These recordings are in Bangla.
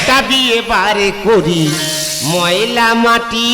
ঝাঁটা দিয়ে বারে করি, ময়লা মাটি।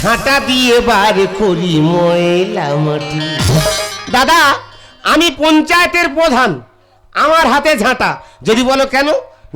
ঝাঁটা দিয়ে বারে করি, ময়লা মাটি। দাদা, আমি পঞ্চায়েতের প্রধান, আমার হাতে ঝাঁটা। যদি বলো কেন?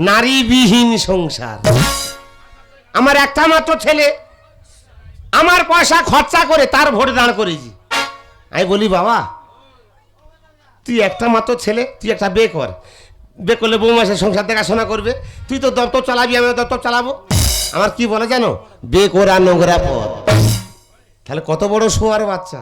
নারীবিহীন সংসার। আমার একটা মাত্র ছেলে, আমার পয়সা খরচা করে তার ভোট দাঁড় করেছি। আমি বলি, বাবা, তুই একটা মাত্র ছেলে, তুই একটা বে কর। বে করলে বউ মাসে সংসার দেখাশোনা করবে। তুই তো দপ্তর চালাবি আমি দপ্তর চালাবো। আমার কি বলে জানো? বে করা নোংরা পথ। তাহলে কত বড় শোয়ার বাচ্চা?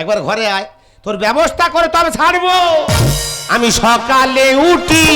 একবার ঘরে আয়। তোর ব্যবস্থা করে তবে ছাড়বো। আমি সকালে উঠি,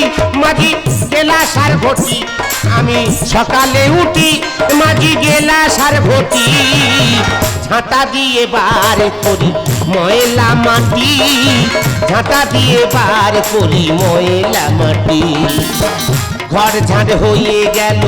মাঝি গেলা সার ঘটি। আমি সকালে উঠি, মাঝি গেলা সার ঘটি। ঝাঁটা দিয়ে বার করি ময়লা মাটি। ঝাঁটা দিয়ে বার করি ময়লা মাটি। ঘর ঝাঁট হয়ে গেল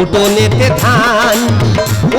উঠোনেতে ধান।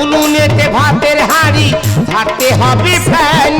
উনুনেতে ভাতের হাঁড়ি ঝাড়তে হবে ফ্যান।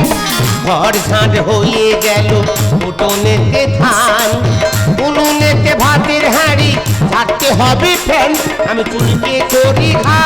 ঘর ঝাঁট হয়ে গেল উঠোনেতে ধান। উনুনেতে ভাতের হাঁড়ি ঝাড়তে হবে ফ্যান আমি চুলকে করি ঘা,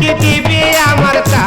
কে দিবে আমার চা?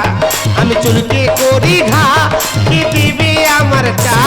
আমি চুলকে করি ঘা, কে দিবে আমার চা?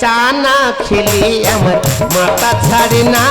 চা না খেলে আমার মাথা ছাড়ে না।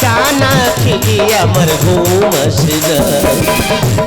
চা না খেলে আমার ঘুম আসে না।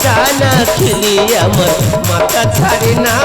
চা না খেলে আমার মাথা ছাড়ে না।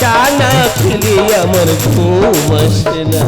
চা না খেলে আমার ঘুম আসে না।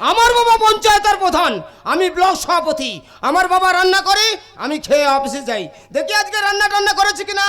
আমার পঞ্চায়েতের প্রধান। আমি ব্লক সভাপতি। আমার বাবা রান্না করে আমি খেয়ে অফিসে যাই। দেখি আজকে রান্না টান্না করেছে কিনা?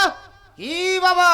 কি বাবা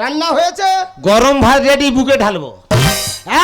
রান্না হয়েছে? গরম ভাত রেডি বুকে ঢালবো।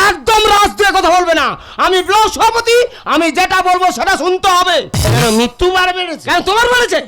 একদম রাজ দিয়ে কথা বলবে না। আমি ব্লক সভাপতি আমি যেটা বলব সেটা শুনতে হবে। কেন মৃত্যু বার বেড়েছে কেন তোমার বলেছে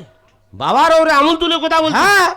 বাবার ওরে আমুল তুলে কথা বলছি। হ্যাঁ।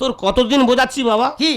তোর কতদিন বোঝাচ্ছি বাবা? কি?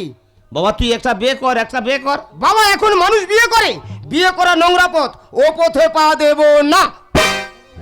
বাবা তুই একটা বিয়ে কর একটা বিয়ে কর। বাবা এখন মানুষ বিয়ে করে। বিয়ে করা নোংরা পথ ও পথে পা দেব না।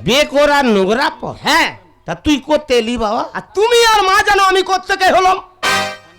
বিয়ে কর নোংরা পথ? হ্যাঁ। তা তুই করতে এলি বাবা। আর তুমি আর মা জানো আমি কোত্থেকে হলাম?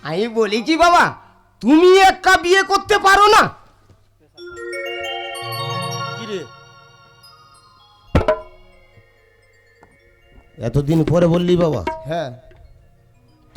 আমি বলি কি বাবা তুমি একা বিয়ে করতে পারো না। এতদিন পরে বললি বাবা হ্যাঁ।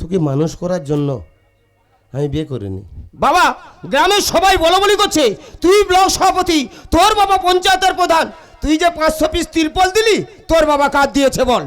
তোকে মানুষ করার জন্য আমি বিয়ে করিনি। বাবা গ্রামের সবাই বলা বলি করছে তুই ব্লক সভাপতি তোর বাবা পঞ্চায়েতের প্রধান তুই যে পাঁচশো পিস তিরপল দিলি তোর বাবা কাজ দিয়েছে বল।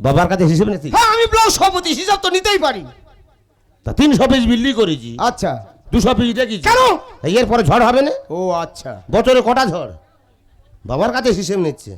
বাবার কাছে হিসেব নেই হ্যাঁ আমি ব্লক সভাপতি হিসাব তো নিতেই পারি। তা তিনশো পিস বিল্লি করেছি। আচ্ছা। দুশো পিস দেখেছি কেন? এর পরে ঝড় হবে না? ও আচ্ছা। বছরে কটা ঝড়? বাবার কাছে হিসেব নিচ্ছে।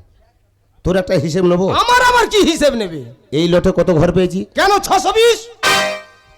তোর একটা হিসেব নেব? আমার আবার কি হিসেব নেবে? এই লটে কত ঘর পেয়েছি? কেন ছশো বিশ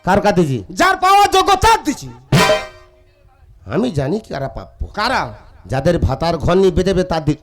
কার কাটেছি যার পাওয়ার যোগ্য তার দিছি। আমি জানি কারা প্রাপ্য কারা? যাদের ভাতার ঘর নিয়ে বেঁধেবে তার দিক।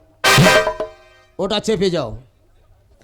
ওটা চেপে যাও।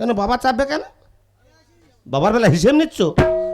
কেন বাবা চাপবে কেন? বাবার বেলা হিসেব নিচ্ছ?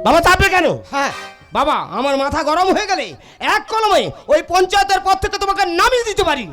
বাবা চাপবে কেন? হ্যাঁ বাবা আমার মাথা গরম হয়ে গেলে এক কলমে ওই পঞ্চায়েতের পর থেকে তোমাকে নামিয়ে দিতে পারি।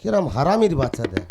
কিরম হারামির বাচ্চা দেখ।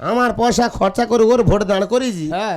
আমার পয়সা খরচা করে ওর ভোট দাঁড় করেছি হ্যাঁ।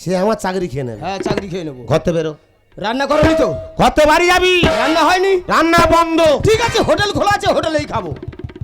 সে আমার চাকরি খেয়ে নেবে। হ্যাঁ চাকরি খেয়ে নেব। ঘরতে বেরো। রান্না করনি তো? ঘরতে বাড়ি যাবি। রান্না হয়নি? রান্না বন্ধ। ঠিক আছে হোটেল খোলা আছে হোটেলেই খাব।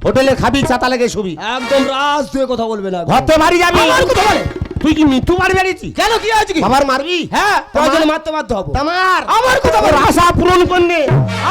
হোটেলে খাবি চাতা লেগে শুবি। একদম রাজ দিয়ে কথা বলবে না ঘরতে বাড়ি যাবি। আমার কথা বলে? তুই কি মৃত্যু মারি বেরিয়েছি কেন কি আছে কি বাবার মারবি? হ্যাঁ প্রয়োজনে মারতে বাধ্য হব। তোমার আমার কথা বলে? তোর আশা পূরণ করলে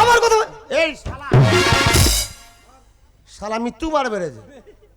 আমার কথা এই শালা। শালা মৃত্যু বার বেড়েছে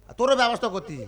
আর তোরও ব্যবস্থা করতেছি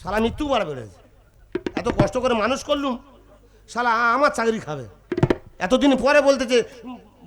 শালা মৃত্যু বার বেড়েছে এত কষ্ট করে মানুষ করলুম? শালা, আমার চাকরি খাবে। এতদিন পরে বলতেছে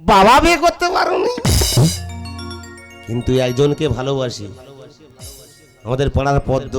বাবা বিয়ে করতে পারো কিন্তু একজনকে ভালোবাসি। আমাদের পাড়ার পদ্ম।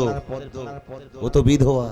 ও তো বিধবা।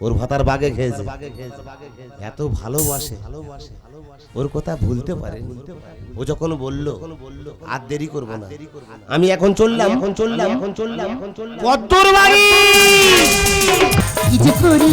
ওর ভাতার বাগে খেয়েছে। এত ভালোবাসে। ওর কথা ভুলতে পারে। ও যখন বলল আর দেরি করব না। আমি এখন চললাম। এখন চললাম। এখন চললাম। এখন চললাম। পদ্মর বাড়ি! কিছু করি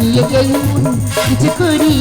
নিয়ে এই মন কিছু করি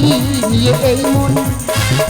নিয়ে এই মন।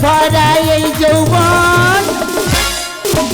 ভরা এই যৌবন।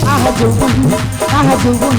আহা যৌবন আহা যৌবন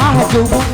আহা যৌবন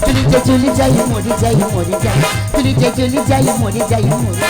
চলে যাই চলে যাই মরে যাই মরে যাই চলে যাই চলে যাই মরে যাই মরে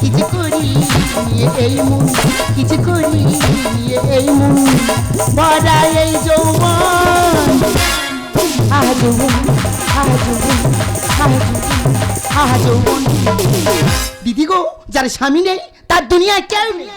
কিছু করি এই মন কিছু করি এই মন ভরা এই যৌবন আহা যৌবন আহা যৌবন আহা যৌবন আহা গো যার স্বামী নেই তার দুনিয়ায় কেউ নেই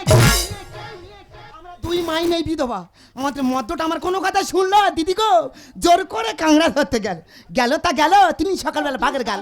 দুই মাই নেই বিধবা। আমাদের মদ্যটা আমার কোনো কথা শুনলো দিদি গো। জোর করে কাংড়া ধরতে গেল। গেল তা গেল তিনি সকালবেলা বাগের গেল।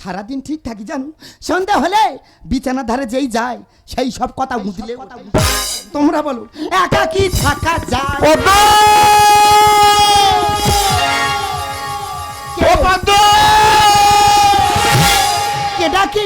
সারাদিন ঠিক থাকি জানো? সন্ধ্যা হলে বিছানার ধারে যেই যায় সেই সব কথা বুঝলে তোমরা বলো একা কি থাকা যায়? কে? ডাকে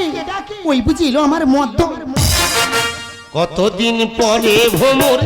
ওই বুঝিল আমার মদ্য কতদিন পরে ভ্রমর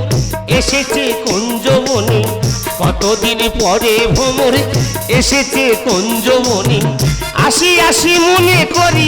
এসেছে কুঞ্জবনে কতদিন পরে ভ্রমর এসেছে কুঞ্জবনে আসি আসি মনে করি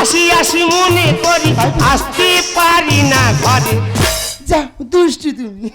আসি আসি মনে করি আসতে পারি না ঘরে। যা দুষ্টু তুমি।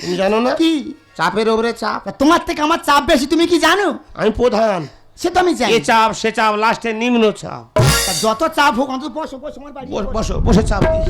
তুমি জানো না? কি? চাপের ওপরে চাপ। তোমার থেকে আমার চাপ বেশি তুমি কি জানো? আমি প্রধান। সে তো আমি জানি। এ চাপ সে চাপ লাস্টে নিম্ন চাপ। যত চাপ হোক অন্তত বসো বসো আমার বাড়ি। বসো বসে চাপ দিস।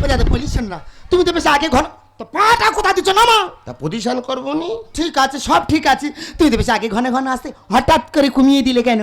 ও বলিস না। তুমি তো বেশি আগে ঘন তো পাটা কোথা দিচ্ছ নামা তা পজিশন করব নি। ঠিক আছে সব ঠিক আছে। তুমি তো বেশি আগে ঘনে ঘন আসতে হঠাৎ করে কমিয়ে দিলে কেন?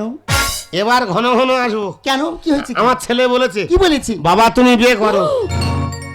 এবার ঘন ঘন আসব। কেন? কি হয়েছে আমার ছেলে বলেছে কি বলেছি? বাবা তুমি বিয়ে করো।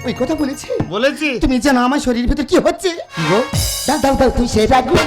ওই কথা বলেছি? বলেছি। তুমি জানো আমার শরীর ভিতর কি হচ্ছে? গো? দাও দাও দাও তুই সে রাখবি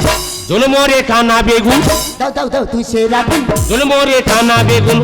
জলমরে কানা বেগুন। দাও দাও দাও তুই সে রাখবি জলমরে কানা বেগুন।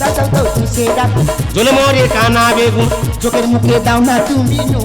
দাও দাও দাও তুই সে রাখবি জলমরে কানা বেগুন। চোখের মুখে দাও না তুমি নো।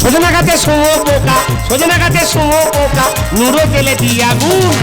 সজনা গাছে সুমো পোকা সজনা গাছে সুমো পোকা নুরো জেলে দিয়া গুণ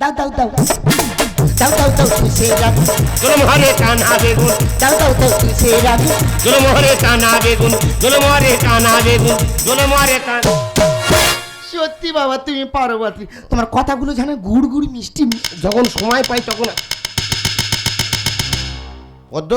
দাও দাও দাও। দাও দাও দাও তুই সে রাখবি কানা বেগুন দাও দাও দাও তুই সে রাখবি কানা বেগুন জলমরে কানা বেগুন জলমরে কানা সত্যি বাবা তুমি পারবতী। তোমার কথাগুলো যেন গুড় গুড় মিষ্টি। যখন সময় পাই তখন পদ্ম?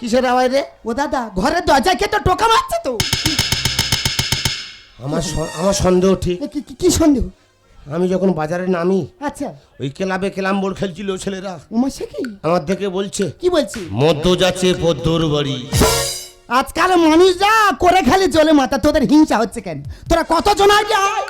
কিসের আওয়াজ রে? ও দাদা ঘরের দরজায় কে তো টোকা মারছে তো? আমার আমার সন্দেহ ঠিক। এ কি- কি- কি সন্দেহ? আমি যখন বাজারে নামি আচ্ছা। ওই ক্লাবে ক্যালাম বোর্ড খেলছিল ছেলেরা। উমা সে কি? আমার দেখে বলছে কি বলছি? মধ্য যাচ্ছে পদ্মর বাড়ি। আজকাল মানুষ যা করে খালি জলে মাথা তোদের হিংসা হচ্ছে কেন? তোরা কত জন আগে আয়?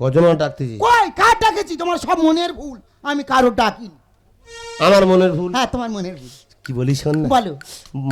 কজন ডাকতেছি কই কার ডাকেছি? তোমার সব মনের ভুল। আমি কারও ডাকি আমার মনের ভুল? হ্যাঁ তোমার মনের ভুল। কি বলি শোন না বলো।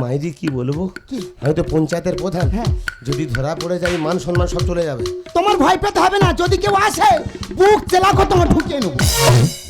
মাইরি কি বলব? কি? আমি তো পঞ্চায়েতের প্রধান। হ্যাঁ। যদি ধরা পড়ে যাই মান সম্মান সব চলে যাবে। তোমার ভয় পেতে হবে না যদি কেউ আসে বুক চেলাকো তোমার ঢুকিয়ে নেব।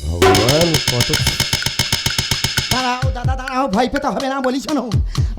ভগবান কত দাঁড়াও দাদা দাঁড়াও ভয় পেতে হবে না বলি শোনো।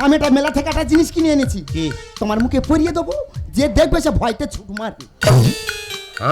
আমি একটা মেলা থেকে একটা জিনিস কিনে এনেছি। কি? তোমার মুখে পরিয়ে দেবো যে দেখবে সে ভয়তে ছুট মারবে।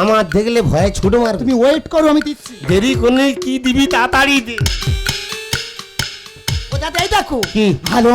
আমার দেখলে ভয়ে ছুটো মার তুমি ওয়েট করো আমি দিচ্ছি। দেরি করলে কি দিবি তাড়াতাড়ি দে। ও দাদা দেখো কি? ভালো।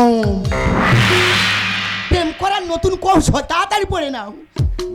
প্রেম করার নতুন কৌশল তাড়াতাড়ি পড়ে নাও।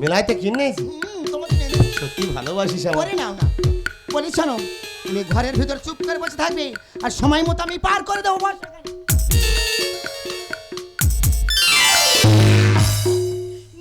মেলাইতে কিনেছি সত্যি ভালোবাসিস পরে নাও না। বলি শোনো তুমি ঘরের ভিতর চুপ করে বসে থাকবে আর সময় মতো আমি পার করে দেবো।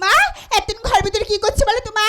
মা এতদিন ঘরের ভিতরে কি করছে বলো তো মা?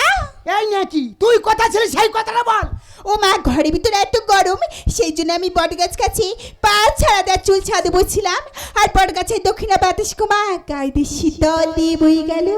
এই নাকি? তুই কথা ছিলি সেই কথাটা বল। ও মা ঘরের ভিতরে এত গরম সেই জন্য আমি বট গাছ কাছে পা ছাড়া দেওয়ার চুল ছাদে বসছিলাম আর বট গাছের দক্ষিণা বাতাস কুমা গায়ে দিয়ে শীতল দিয়ে বই গেল।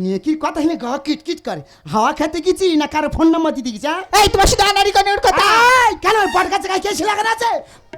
নিয়ে কি কথা হলে গা কিটকিট করে। হাওয়া খেতে গেছি না কারও ফোন নাম্বার দিতে গেছি হ্যাঁ? এই তোমার শুধু আনারি কনের কথা। কেন ওই বট গাছে কেসে লাগানো আছে?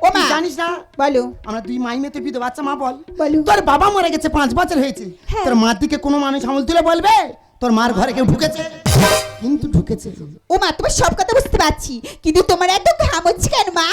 ও মা। জানিস না? বলো। আমরা দুই মাই মেতে বিধ বাচ্চা মা বল। বলো। তোর বাবা মরে গেছে পাঁচ বছর হয়েছে। হ্যাঁ। তোর মার দিকে কোনো মানুষ আমল তুলে বলবে? তোর মার ঘরে কেউ ঢুকেছে? কিন্তু ঢুকেছে ও মা তোমার সব কথা বুঝতে পারছি। কিন্তু তোমার এত ঘাম হচ্ছে কেন মা?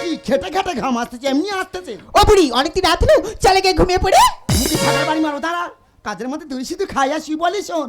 কি খেটে খেটে ঘাম আসতেছে এমনি আসতেছে। ও বুড়ি অনেকদিন রাত হলো চলে গিয়ে ঘুমিয়ে পড়ে? মুখে ছাড়ার বাড়ি মারো দাঁড়া। কাজের মধ্যে তুই শুধু খাই আসি বলে শোন।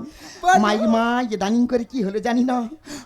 মাই মা এ দানিং করে কি হলো জানি না।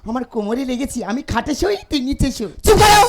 আমার কোমরে লেগেছি আমি খাটে শুই তুই নিচে শো। চুপ করো।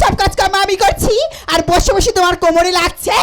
সব কাজ কাম আমি করছি আর বসে বসে তোমার কোমরে লাগছে।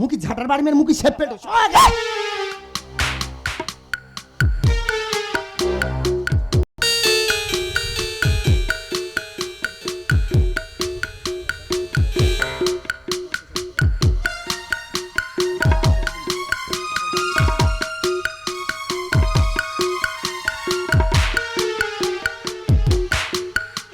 মুখি ঝাঁটার বাড়ি মেরে মুখি সেপ পেটো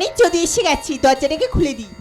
অনেক যদি এসে গেছি দরজাটাকে খুলে দিই।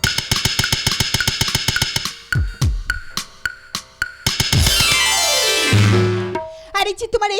তোমার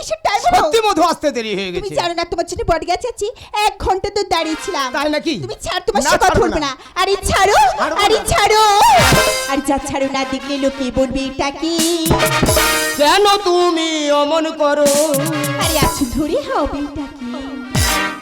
হয়ে গেছে। বট এক ঘণ্টা তো দাঁড়িয়েছিলাম। তুমি ছাড় তোমার সাথে ছাড়ো ছাড়ো আর ছাড়ো। না দেখলে কি? কেন তুমি অমন করো? আরে আছো ধরে হবে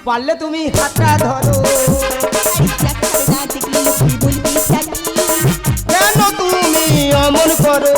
পারলে তুমি হাতটা ধরো। কেন তুমি অমন করো?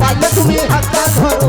পারলে তুমি হাতটা ধরো।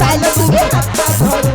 তাহলে তুমি হাতটা ধরো।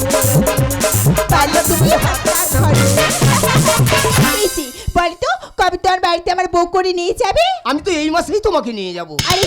তাহলে তুমি হাতটা ধরো। এই তো কবে তোমার বাড়িতে আমার বউ করে নিয়ে যাবে? আমি তো এই মাসেই তোমাকে নিয়ে যাব। আরে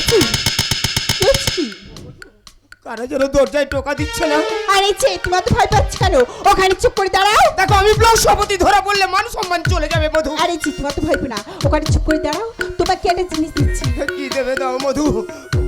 কারা যেন দরজায় টোকা দিচ্ছে না। আরে যে তোমার তো ভয় পাচ্ছ কেন? ওখানে চুপ করে দাঁড়াও। দেখো আমি ব্লক সভাপতি ধরা পড়লে মান সম্মান চলে যাবে মধু। আরে জি তোমার তো ভয় না। ওখানে চুপ করে দাঁড়াও। তোমাকে একটা জিনিস দিচ্ছি। কি দেবে দাও মধু?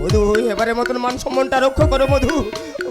মধু এবারে মতন মান সম্মানটা রক্ষা করো মধু।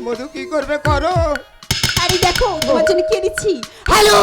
মধু কি করবে করো? আরে দেখো তোমার জন্য কি দিচ্ছি? হ্যালো!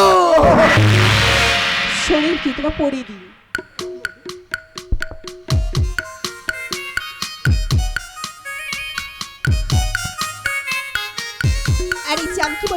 শরীর কি? তোমার পরে দিই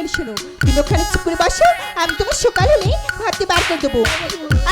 বলি শোনো তুমি ওখানে চুপ করে বসো, আমি তোমার সকাল হলে ভাবতে বার করে দেবো।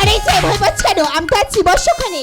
আরে যে, ভয় পাচ্ছ কেন? আমি তো আছি, বসো ওখানে।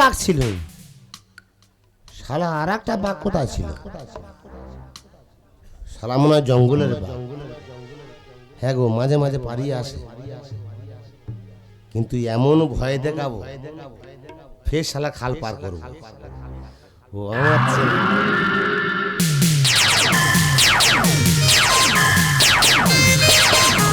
বাঘ ছিল শালা আর একটা বাঘ কোথায় ছিল? শালা মনে হয় জঙ্গলের হ্যাঁ গো, মাঝে মাঝে পালিয়ে আসে। কিন্তু এমন ভয় দেখাবো, ফের শালা খাল পার করব। ও আমার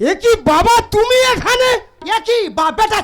এ কি বাবা তুমি এখানে এ কি বাবাটা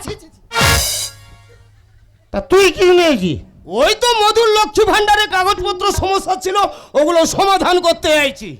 তা তুই কি নিয়েছি ওই তো মধুর লক্ষ্মী ভান্ডারের কাগজপত্র সমস্যা ছিল ওগুলো সমাধান করতে আইছি।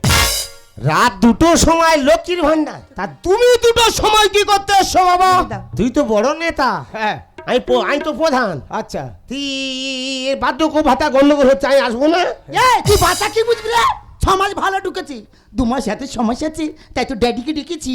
রাত দুটো সময় লক্ষ্মীর ভান্ডার তা তুমি দুটো সময় কি করতে এসছো বাবা? তুই তো বড় নেতা। হ্যাঁ। আমি প- আমি তো প্রধান। আচ্ছা। তুই বার্ধক্য ভাতা গন্ডগোল হচ্ছে আমি আসব না? এ তুই বাচ্চা কি বুঝবি রে মাস ভালো ঢুকেছি দু মাস এত সমস্যা আছে তাই তো ড্যাডিকে ডেকেছি।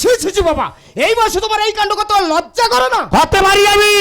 ছি ছি ছি বাবা এই বয়সে তোমার এই কাণ্ড করতে লজ্জা করো না। হতে পারি আমি।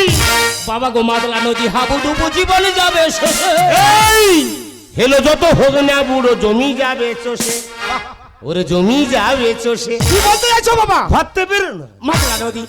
বাবা গো মাদলা নদী হাবুডুবু জীবন যাবে শেষে। এই! হেলো যত হোক না বুড়ো জমি যাবে চষে। ওরে জমি যাবে চষে কি বলতে যাচ্ছো বাবা? ভাবতে পেরো না। মাদলা নদী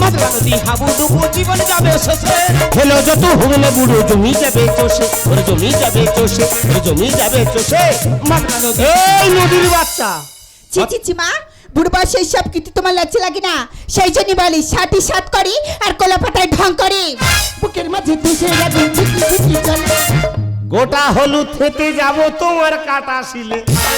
মাদলা নদী হাবুডুবু জীবনে যাবে শেষে। হেলো যত না বুড়ো জমি যাবে চষে ওরে জমি যাবে চষে ওরে জমি যাবে চষে মাদলা নদী। এই নদীর বাচ্চা। ছি ছি ছি মা বুড়ো বয়সে সব কিছু তোমার লজ্জা লাগে না। সেই জন্যই বলি সাথে সাত করি আর কলা পাতায় ঢং করি। বুকের মাঝে ঝিকি ঝিকি চলে। গোটা হলুদ খেতে যাব তোমার কাটা শিলে।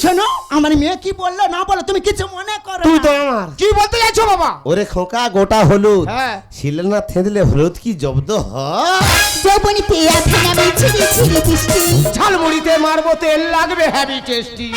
শোনো আমার মেয়ে কি বলল না বলো তুমি কিছু মনে করো তুই তো আমার। কি বলতে যাচ্ছো বাবা? ওরে খোকা গোটা হলুদ। হ্যাঁ। শিলে না থেঁদলে হলুদ কি জব্দ হয়? যৌবনী পেয়ে আছে নামে ছিড়ি ছিড়ি বৃষ্টি ঝালমুড়িতে মারবো তেল লাগবে হ্যাভি টেস্টি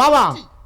বাবা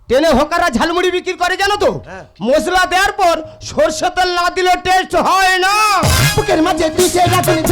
টেনে হোকারা ঝালমুড়ি বিক্রি করে জানো তো? মশলা দেওয়ার পর সর্ষে তেল না দিলে টেস্ট হয় না। বুকের মাঝে ঝিকি ঝিকি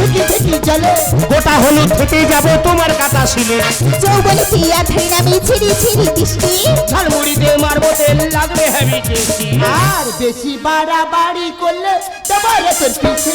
চলে। গোটা হলুদ খেতে যাব তোমার কাটা শিলে। যৌবনী পেয়ে আছে নামে ছিড়ি ছিড়ি বৃষ্টি ঝালমুড়িতে মারবো তেল লাগবে টেস্টি আর বেশি বাড়াবাড়ি করলে তোমার তোর পিছে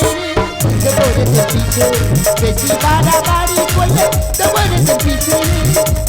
তোর পিছে বেশি বাড়াবাড়ি করলে দেবো রে। তোর পিছে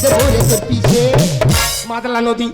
তোর পিছে মাতলা নদী।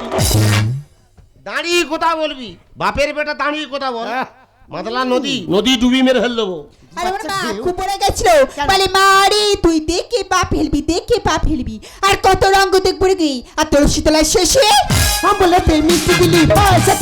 দাঁড়িয়ে কথা বলবি। বাপের বেটা দাঁড়িয়ে কথা বল। হ্যাঁ। মাতলা নদী। নদী ডুবি মেরে ফেল দেবো। আরে ওর মা কুপরে গেছিল। বলে মা তুই দেখে পা ফেলবি দেখে পা ফেলবি। আর কত রঙ দেখব রে আর তোর শীতলায় শেষে বলে প্রেমিক দিলি পয়সা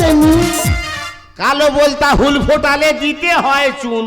কালো বলতা হুল ফোটালে দিতে হয় চুন।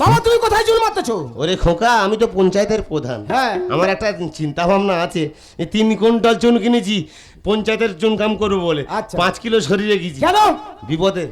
বাবা তুমি কোথায় চুল মারতেছো? ওরে খোকা আমি তো পঞ্চায়েতের প্রধান। হ্যাঁ। আমার একটা চিন্তা ভাবনা আছে তিন কুইন্টাল চুন কিনেছি পঞ্চায়েতের চুন কাম করব বলে। আচ্ছা। পাঁচ কিলো শরীরে গেছি কেন? বিপদে।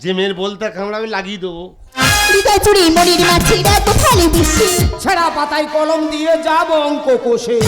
যে মেয়ের বলতে কামড়া আমি লাগিয়ে দেবো। হৃদয় চুরি মনির মাছি রাত ভালো বেশি ছেঁড়া পাতায় কলম দিয়ে যাব অঙ্ক কোষে।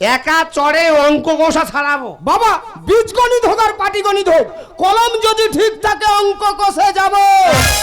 একা চড়ে অঙ্ক কষা ছাড়াবো। বাবা বীজগণিত হোক আর পাটিগণিত হোক কলম যদি ঠিক থাকে অঙ্ক কষে যাব।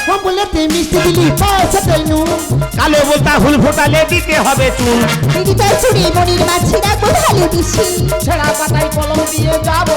হ্যাঁ, বলে তুই মিষ্টি দিলি পয়সাতে নুন। কালো বলতা হুল ফোটালে দিতে হবে চুন। দিদিটা মনির দিছি। ছেঁড়া পাতায় কলম দিয়ে যাব।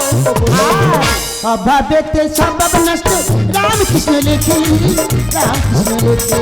অভাবেতে সম্ভব নষ্ট রামকৃষ্ণ লেখে। রামকৃষ্ণ লেখে।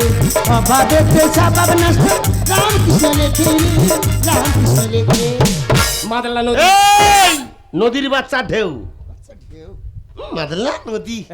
অভাবেতে সম্ভব নষ্ট রামকৃষ্ণ লেখে। রামকৃষ্ণ লেখে। মাতলা নদী। এই! নদীর বাচ্চা ঢেউ। মাদলা নদী।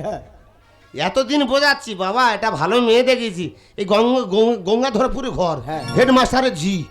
এতদিন বোঝাচ্ছি বাবা এটা ভালো মেয়ে দেখেছি। এই গঙ্গা গঙ্গা- গঙ্গাধরপুরে ঘর। হ্যাঁ। হেডমাস্টারের ঝি।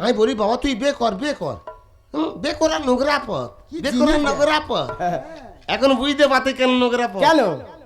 আমি বলি বাবা তুই বে কর বে কর। হুম, বে করা নোংরা পথ। বে করা নোংরা পথ। এখন বুঝতে পারতে কেন নোংরা পথ? কেন?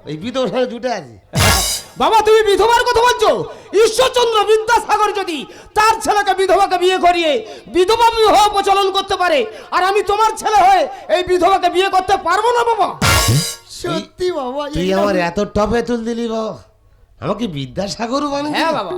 এই বিধবার সঙ্গে জুটে আছি। বাবা তুমি বিধবার কথা বলছো? ঈশ্বরচন্দ্র বিদ্যাসাগর যদি তার ছেলেকে বিধবাকে বিয়ে করিয়ে বিধবা বিবাহ প্রচলন করতে পারে আর আমি তোমার ছেলে হয়ে এই বিধবাকে বিয়ে করতে পারব না বাবা? সত্যি বাবা তুই আমার এত টপে তুল দিলি বাবা। আমাকে বিদ্যাসাগরও বানিয়ে হ্যাঁ বাবা।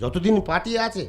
যতদিন পার্টি আছে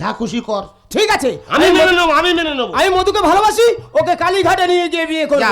যা খুশি কর। ঠিক আছে? আমি মেনে নেব আমি মেনে নেব। আমি মধুকে ভালোবাসি ওকে কালীঘাটে নিয়ে গিয়ে বিয়ে করব।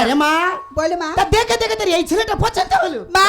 আরে মা। বলে মা। তা দেখে দেখে তোর এই ছেলেটা পছন্দ হলো। মা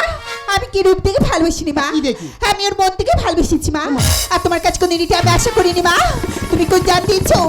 আমি কি রূপ দেখে ভালোবাসিনি মা? কি দেখি? আমি ওর মন থেকে ভালোবেসেছি মা। আর তোমার কাছে কোন রিটা আমি আশা করিনি মা। তুমি কোন জানতে ইচ্ছো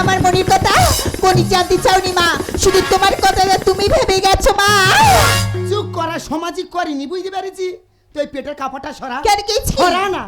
আমার মনের কথা কোন জানতে চাওনি মা। শুধু তোমার কথাটা তুমি ভেবে গেছো মা। চুপ করা সমাজিক করিনি বুঝতে পেরেছি? তুই পেটের কাপড়টা সরা। কেন কি সরা না।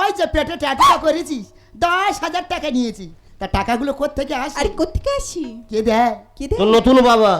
ওই যে পেটে ট্যাটুটা করেছিস দশ হাজার টাকা নিয়েছি। তা টাকাগুলো কোত্থেকে আসে? আরে কোথেকে আসি? কে দেয়? কে তোর নতুন বাবা।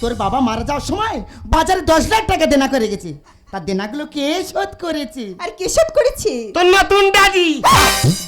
তোর বাবা মারা যাওয়ার সময় বাজারে দশ লাখ টাকা দেনা করে গেছে। তার দেনাগুলো কে শোধ করেছে? আর কে সব করেছে? তোর নতুন দাদি।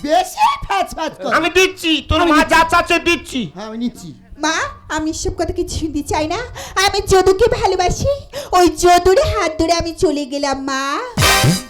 বেশি ফ্যাচ ফ্যাচ কর। আমি দিচ্ছি তোর মা যা চাচ্ছে দিচ্ছি। হ্যাঁ আমি নিচ্ছি। মা আমি সব কথা কিছু শুনতে চাই না। আমি যদুকে ভালোবাসি। ওই যদুরে হাত ধরে আমি চলে গেলাম মা।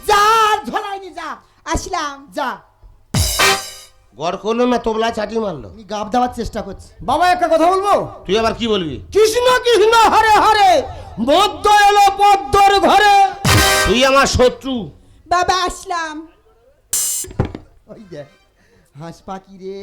যা ঝোলাইনি যা। আসলাম। যা। গড় করল না তোবলা চাটি মারলো। আমি গাব দেওয়ার চেষ্টা করছি। বাবা একটা কথা বলব? তুই আবার কি বলবি? কৃষ্ণ কৃষ্ণ হরে হরে মধ্য এলো পদ্মর ঘরে। তুই আমার শত্রু। বাবা আসলাম। ওই দেখ হাঁস পাখি রে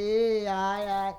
আয় আয়।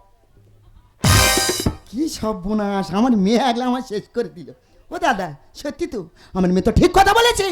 কি সব সর্বনাশ আমার মেয়ে আগলে আমার শেষ করে দিল। ও দাদা সত্যি তো। আমার মেয়ে তো ঠিক কথা বলেছে।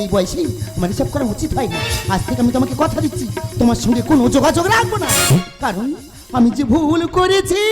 এই বয়সে আমার এসব করা উচিত হয় না। আজ থেকে আমি তোমাকে কথা দিচ্ছি। তোমার সঙ্গে কোনো যোগাযোগ রাখব না। কারণ আমি যে ভুল করেছি।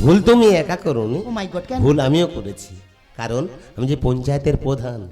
ভুল তুমি একা করোনি। ও মাই গড কেন? ভুল আমিও করেছি। কারণ আমি যে পঞ্চায়েতের প্রধান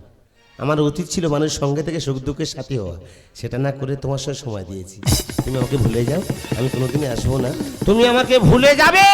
আমার উচিত ছিল মানুষ সঙ্গে থেকে সুখ দুঃখের সাথী হওয়া। সেটা না করে তোমার সঙ্গে সময় দিয়েছি। তুমি আমাকে ভুলে যাও। আমি কোনোদিনই আসব না। তুমি আমাকে ভুলে যাবে!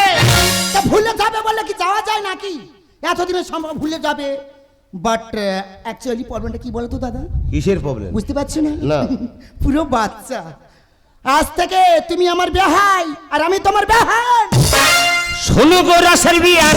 তা ভুলে যাবে বললে কি যাওয়া যায় নাকি? এতদিনের সম্ভব ভুলে যাবে। বাট অ্যাকচুয়ালি প্রবলেমটা কি বলো তো দাদা? কিসের প্রবলেম বুঝতে পারছ না? না। পুরো বাচ্চা। আজ থেকে তুমি আমার বেহাই আর আমি তোমার বেহাই শোনো গো রসের বিয়ান।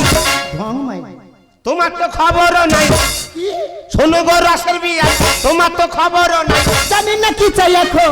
তোমার তো খবরও নাই। কি? শোনো গো রসের বিয়ান। তোমার তো খবরও নাই। জানি না কি চাই এখন।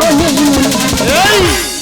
এই!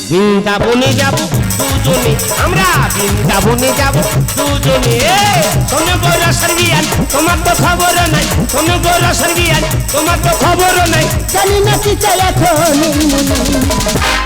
বৃন্দাবনে যাব দুজনে আমরা বৃন্দাবনে যাব দুজনে। এই, শোনো গো রসের বিয়ান তোমার তো খবরও নাই। শোনো গো রসের বিয়ান তোমার তো খবরও নাই। জানি না কি চাই এখন।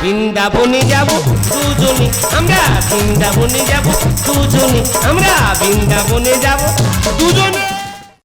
বৃন্দাবনে যাব দুজনে আমরা বৃন্দাবনে যাব দুজনে আমরা বৃন্দাবনে যাব দুজনে।